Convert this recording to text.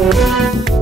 Música